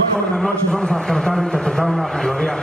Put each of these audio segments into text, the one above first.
Muy buenas noches, vamos a tratar de interpretar una melodía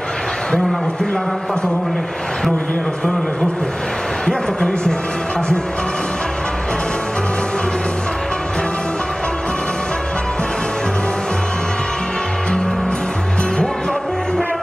de un Agustín Lara, un paso doble, novillero, espero les guste. Y esto que dice así. Un domingo en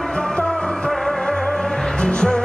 la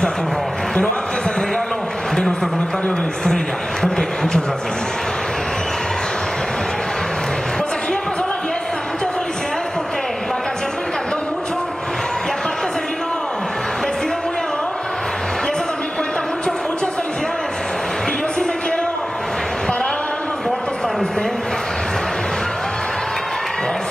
Pero antes, el regalo de nuestro comentario de estrella. Pepe, muchas gracias.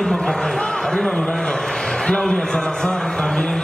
Arriba Durango. Claudia Salazar también